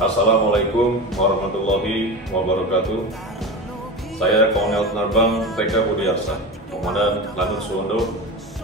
Assalamualaikum warahmatullahi wabarakatuh. Saya Kolonel Penerbang TK Budiarsa, Komandan Lanut Suwondo,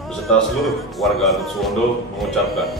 beserta seluruh warga Lanut Suwondo mengucapkan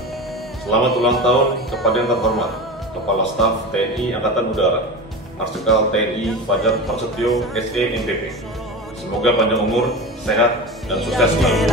selamat ulang tahun kepada yang terhormat Kepala Staf TNI Angkatan Udara, Marsikal TNI Fajar Prasetyo SE MPP. Semoga panjang umur, sehat, dan sukses selalu.